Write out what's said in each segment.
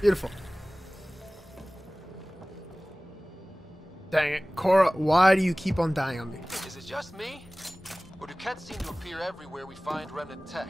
Beautiful. Dang it. Cora, why do you keep on dying on me? Is it just me? Or do cats seem to appear everywhere we find remnant tech?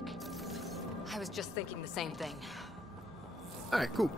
I was just thinking the same thing. Alright, cool.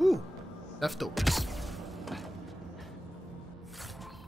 Ooh. Leftovers.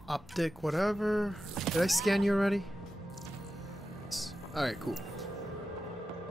Optic, whatever. Did I scan you already? Alright, cool.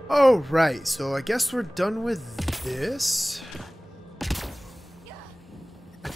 Alright, so I guess we're done with this.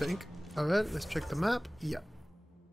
I think. Alright, let's check the map. Yeah.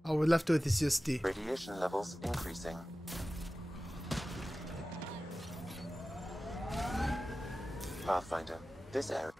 All we're left with is just the... Radiation levels increasing. Pathfinder, this area.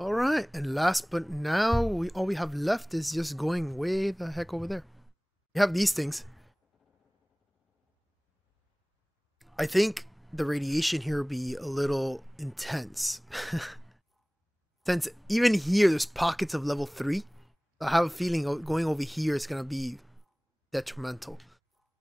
Alright, and last but now, we all we have left is just going way the heck over there. We have these things. I think the radiation here will be a little intense. Since even here, there's pockets of level 3. I have a feeling going over here is going to be detrimental.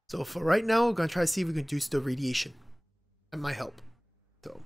So for right now, we're going to try to see if we can reduce the radiation. That might help. So.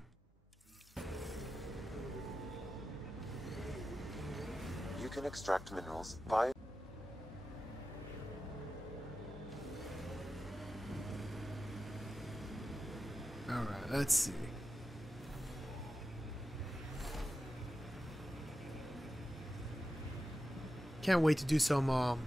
You can extract minerals by Alright, let's see. Can't wait to do some um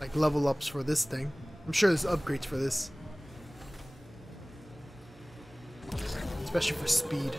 like level ups for this thing. I'm sure there's upgrades for this. Especially for speed.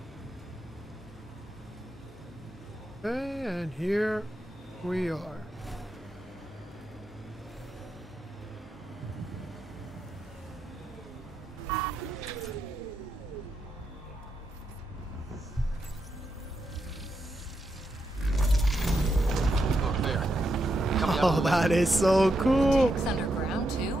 Oh, that is so cool. It's underground too.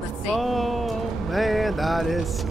Let's see. Oh man, that is.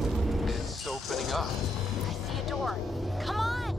It's opening up. I see a door. Come on!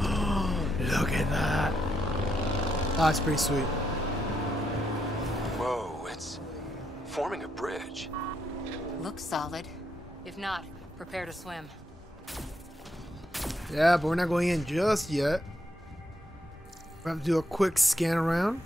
Look at that. That's pretty sweet. Whoa, it's forming a bridge. Looks solid. If not, prepare to swim. Yeah, but we're not going in just yet. We have to do a quick scan around.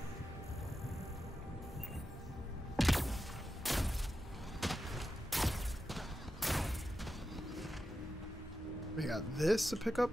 We got this to pick up.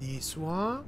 This one.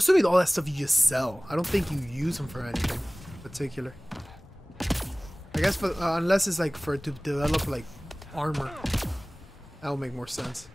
Assuming all that stuff you just sell. I don't think you use them for anything particular. I guess for, uh, unless it's like for to develop like armor. That would make more sense.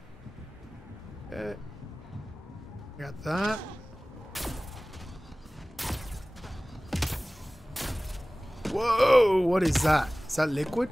Okay. Got that. Whoa! What is that? Is that liquid?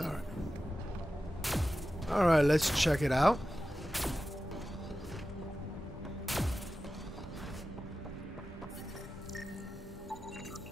Alright. Alright, let's check it out.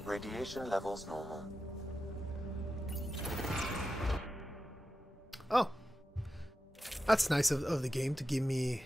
radiation levels normal. Oh. That's nice of, of the game to give me...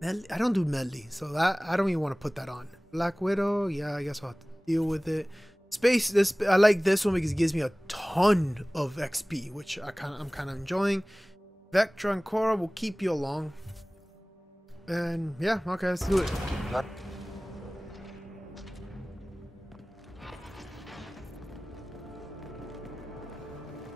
Med I don't do medley, so that I don't even want to put that on. Black Widow, yeah, I guess I'll have to deal with it. Space, this I like this one because it gives me a ton of XP, which I kind of I'm kind of enjoying. Vetra and Cora will keep you along. And yeah, okay, let's do it.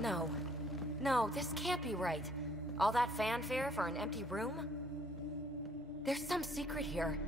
No. No, this can't be right. All that fanfare for an empty room? There's some secret here.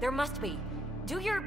There must be. do your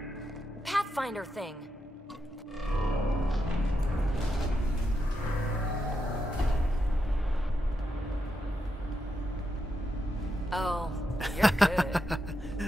Pathfinder thing. Oh, you're good.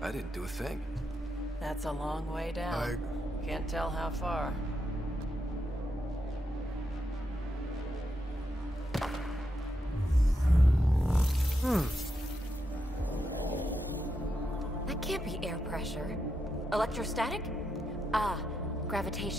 I didn't do a thing. That's a long way down. I- Can't tell how far.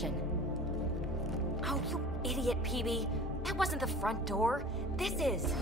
Gravitation. Oh, you idiot, Peebee. That wasn't the front door. This is.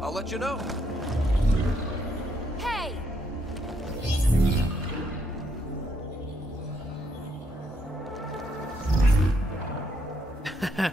I'll let you know. Hey!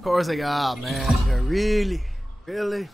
Of course, like, ah, man, you're really, really.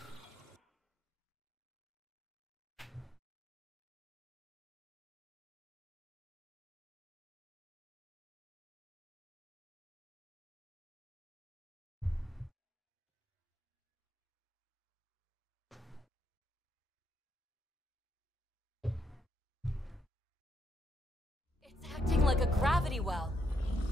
Well.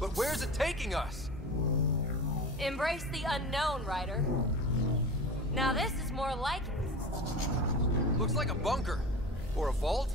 But where's it taking us? Embrace the unknown, Ryder. Now this is more like it. Looks like a bunker. Or a vault?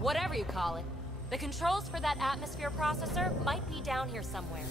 Whatever you call it. The controls for that atmosphere processor might be down here somewhere.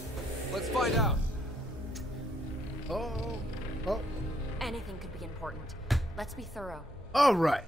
Let's find out. Oh, oh. Anything could be important. Let's be thorough. All right.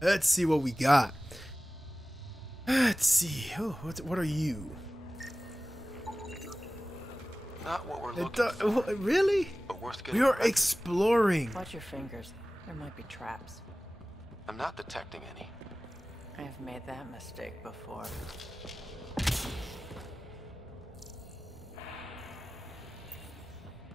Let's see what we got. Let's see. Oh, what, what are you? Not what we're It looking do- for, really? but worth. We are right. exploring. Watch your fingers. There might be traps. I'm not detecting any. I've made that mistake before.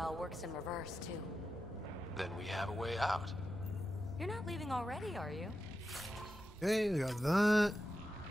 That works in reverse, too. Then we have a way out. You're not leaving already, are you? Okay, we got that.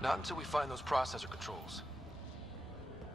Not until we find those processor controls.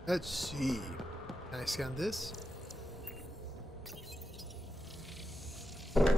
Let's see. Can I scan this? Only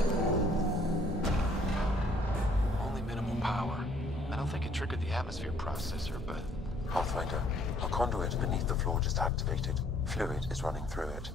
minimal power. I don't think it triggered the atmosphere processor, but Pathfinder, a conduit beneath the floor just activated. Fluid is running through it.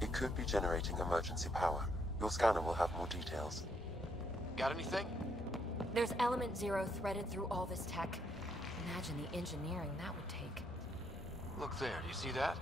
It could be generating emergency power. Your scanner will have more details. got anything? There's element zero threaded through all this tech. Imagine the engineering that would take. Look there. Do you see that?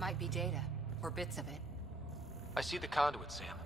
Might be data, or bits of it. I see the conduit, Sam.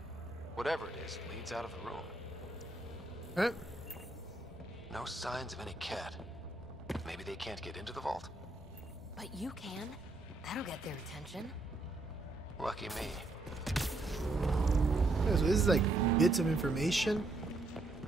Whatever it is, it leads out of the room. Alright. No signs of any kett. Maybe they can't get into the vault. But you can. That'll get their attention. Lucky me. Yeah, so this is like bits of information.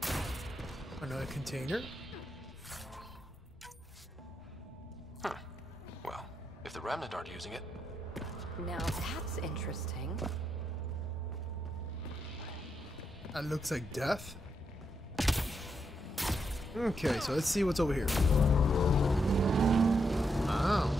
Oh, Another container. Huh. Well, if the Remnant aren't using it, Now that's interesting. That looks like death. Okay, so let's see what's over here. Wow.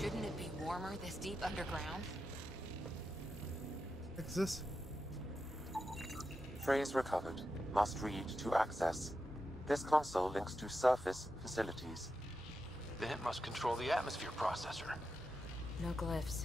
Shouldn't it be warmer this deep underground? What's this? Phrase recovered. Must read to access. This console links to surface facilities. then it must control the atmosphere processor. No glyphs.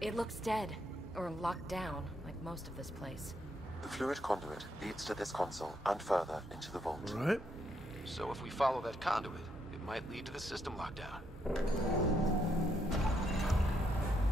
It looks dead, or locked down, like most of this place. The fluid conduit leads to this console and further into the vault. Alright. So if we follow that conduit, it might lead to the system lockdown.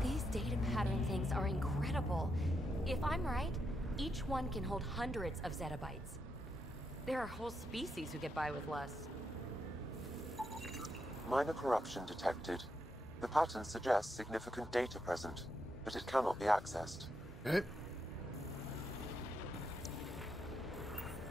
These data pattern things are incredible. If I'm right, each one can hold hundreds of zettabytes. There are whole species who get by with less. Minor corruption detected. The pattern suggests significant data present, but it cannot be accessed. Okay.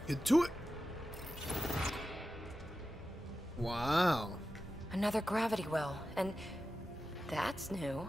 Get to it. Wow. Another gravity well, and that's new.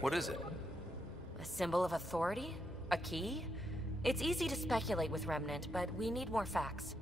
What is it? A symbol of authority? A key? It's easy to speculate with Remnant, but we need more facts.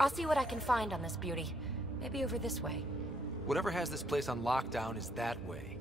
I'll see what I can find on this beauty. Maybe over this way. Whatever has this place on lockdown is that way.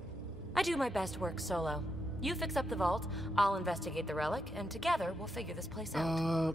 I do my best work solo. You fix up the vault, I'll investigate the relic, and together we'll figure this place out. Uh,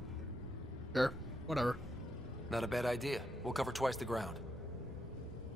sure. Whatever. Not a bad idea. We'll cover twice the ground.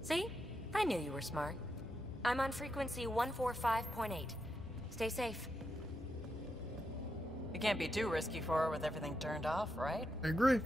See? I knew you were smart. I'm on frequency 145.8. Stay safe. It can't be too risky for her with everything turned off, right? I agree.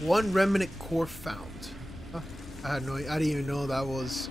One remnant core found. Huh. I had no. I didn't even know that was.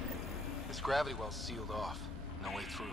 This gravity well sealed off. No way through.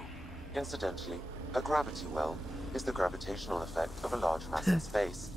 Incidentally, a gravity well is the gravitational effect of a large mass in space.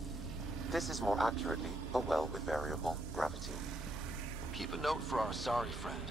This is more accurately a well with variable gravity. Keep a note for our sorry friend.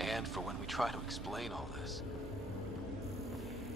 And for when we try to explain all this.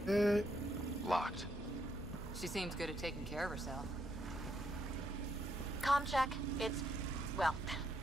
Eh, Locked. She seems good at taking care of herself. Com check. It's. well,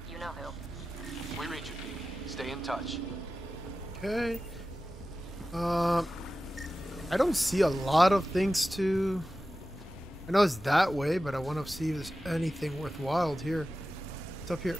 you know who. We reach you, Pete. Stay in touch. okay. Um, I don't see a lot of things to. I know it's that way, but I want to see if there's anything worthwhile here. It's up here.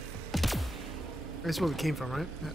That's where we came from, right? Yeah.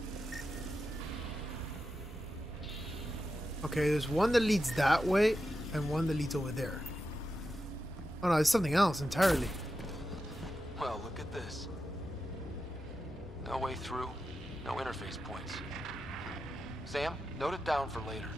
Okay, there's one that leads that way, and one that leads over there. Oh no, it's something else entirely. Well, look at this. No way through. No interface points. Sam, note it down for later.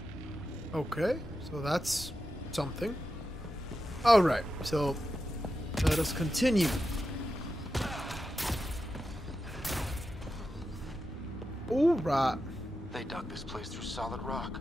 Okay, so that's something. Alright, so let us continue. Alright. They dug this place through solid rock.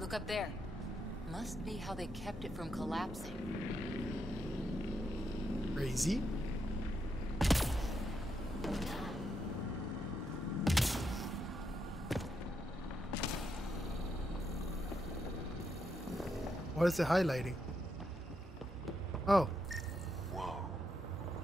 Look up there. Must be how they kept it from collapsing. Crazy. What is it highlighting? Oh, Whoa.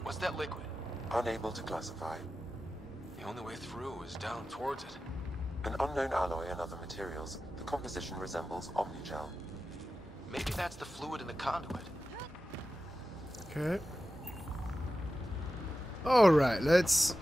What's that liquid? Unable to classify. The only way through is down towards it. An unknown alloy and other materials, the composition resembles omnigel. Maybe that's the fluid in the conduit. okay. Alright, let's...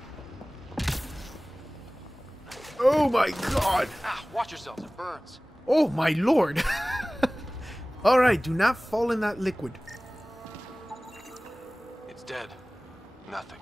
Oh my god! Ah, watch yourselves, it burns. Oh my lord! Alright, do not fall in that liquid. It's dead. Nothing.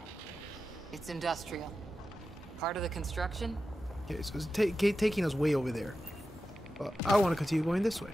It's industrial. Part of the construction? Okay, so it's ta ta- taking us way over there. But I want to continue going this way.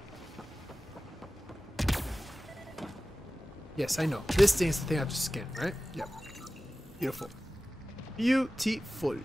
Yes, I know. This thing is the thing I have to scan, right? Yep. Beautiful. Beautiful.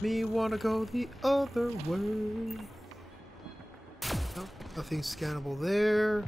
Me wanna go the other way. Nope, nothing scannable there.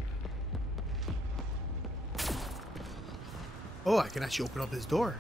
Oh, I can actually open up this door.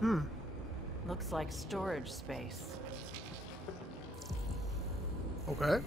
Hmm. Looks like storage space. Okay.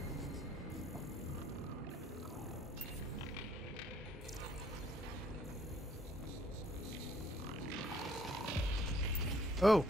Oh.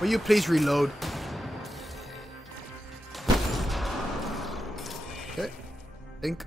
Will you please reload? Okay. Think.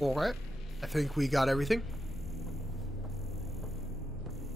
Alright. I think we got everything.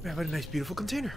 We have a nice beautiful container.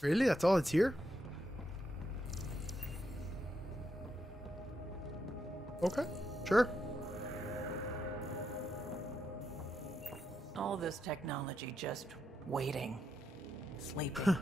Really? That's all that's here? Okay. Sure. This technology just waiting. Sleeping. How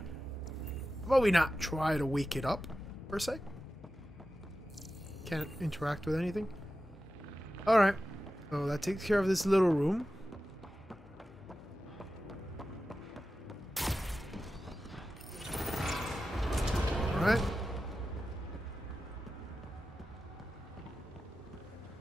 about we not try to wake it up, per se? Can't interact with anything. Alright. So that takes care of this little room. Alright.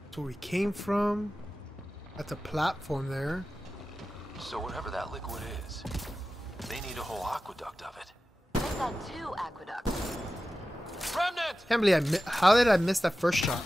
That's where we came from. That's a platform there. So whatever that liquid is, they need a whole aqueduct of it. Make that two aqueducts. Remnant! Can't believe I mi- how did I miss that first shot?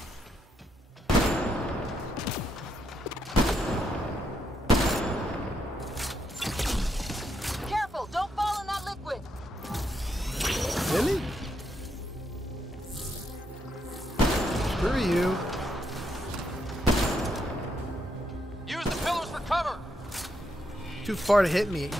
Far to hit me.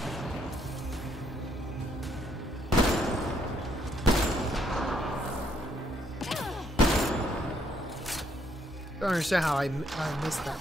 Don't understand how I, I missed that.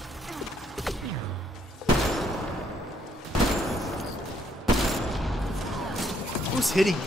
Who's hitting me?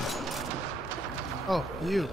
Oh, you.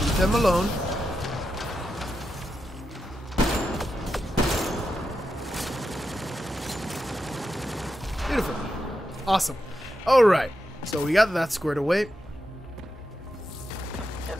Leave them alone. Beautiful. Awesome. Alright. So we got that squared away.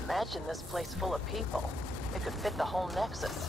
Imagine this place full of people. It could fit the whole Nexus.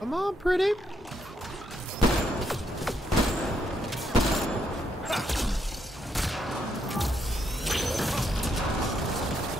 Come on, pretty.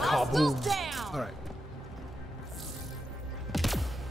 Kaboom.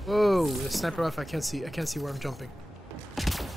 Whoa, the sniper rifle, I can't see. I can't see where I'm jumping.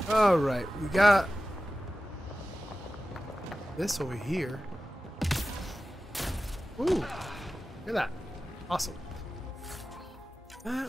Alright, we got this over here. Ooh, look at that. Awesome. Uh,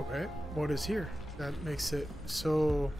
Okay, what is here? That makes it so...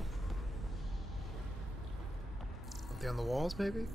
Something on the walls, maybe?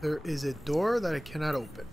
There is a door that I cannot open.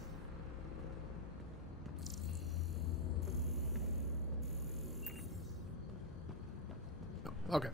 No, Okay.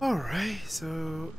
Alright, so...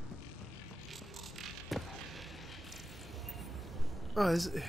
Oh, is it?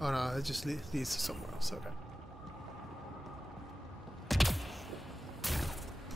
Oh no, it just le- leads to somewhere else. Okay.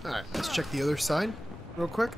Alright, let's check the other side real quick.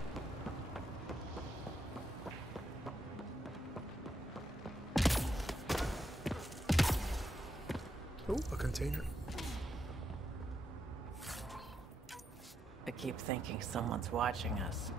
Oh, a container. I keep thinking someone's watching us.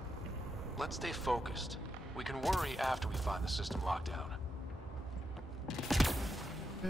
Let's stay focused. We can worry after we find the system lockdown. Uh,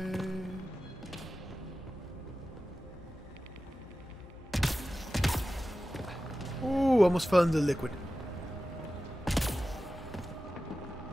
Ooh, almost fell into the liquid.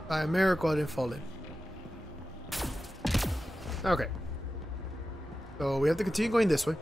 By a miracle, I didn't fall in. Okay. So we have to continue going this way.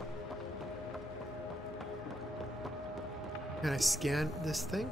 Can I scan this thing?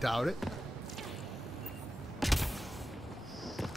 Doubt it.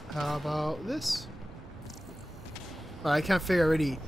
How about this? Oh, I can't figure I already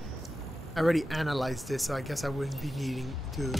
I already analyzed this, so I guess I wouldn't be needing to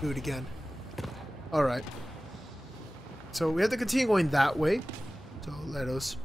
do it again. Alright. So we have to continue going that way. So let us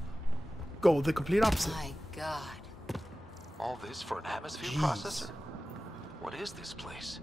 go the complete opposite. My god. All this for an atmosphere Jeez. processor? What is this place?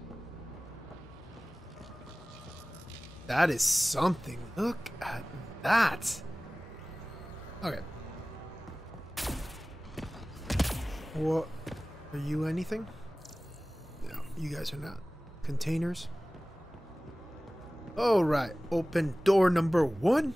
That is something. Look at that. Okay. What? Are you anything? No, you guys are not. Containers? Oh, Alright, open door number one.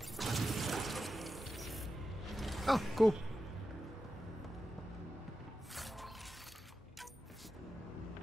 Oh, cool.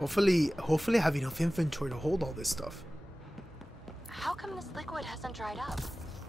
Hopefully, hopefully I have enough inventory to hold all this stuff. How come this liquid hasn't dried up?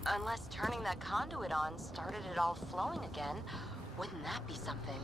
Unless turning that conduit on started it all flowing again. Wouldn't that be something?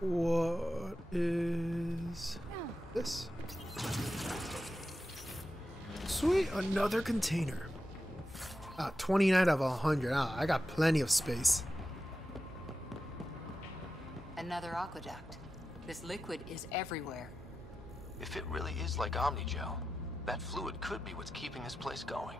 What is hmm. this? Sweet, another container. Ah, 29 out of 100. Ah, I got plenty of space. Another aqueduct. This liquid is everywhere. If it really is like Omnigel, that fluid could be what's keeping this place going.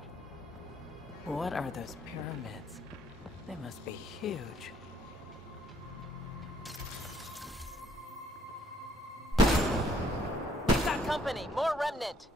What are those pyramids? They must be huge. We've got company. More remnant.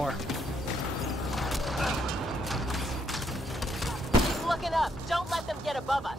Too far. Keep looking up. Don't let them get above us.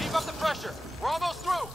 Keep up the pressure! We're almost through!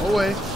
Go away.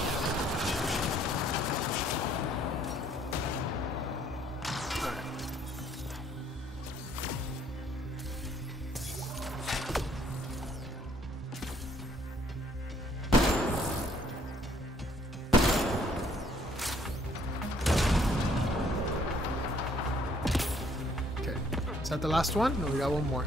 That the last one? No, we got one more.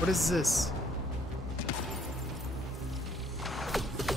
What is this?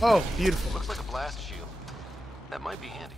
Oh, beautiful. Looks like a blast shield. That might be handy.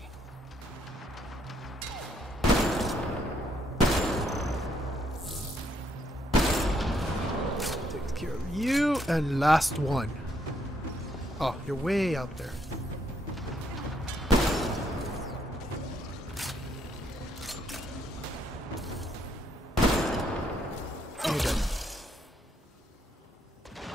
Takes care of you. And last one. Oh, you're way out there.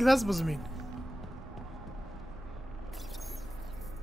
Heck is that supposed to mean?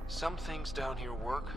Some things down here work,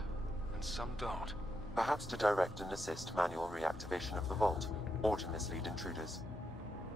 and some don't. Perhaps to direct and assist manual reactivation of the vault, or to mislead intruders.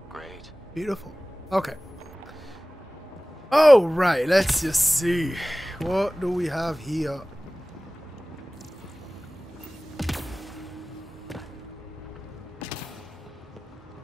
Great. Beautiful. Okay. All right. Let's just see. What do we have here?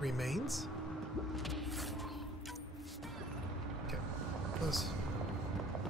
Remains?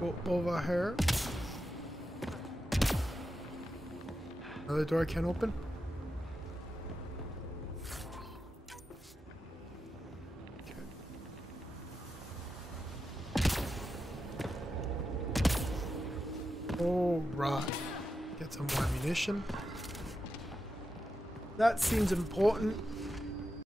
Go over here. Another door I can't open? Alright. Get some more ammunition. That seems important.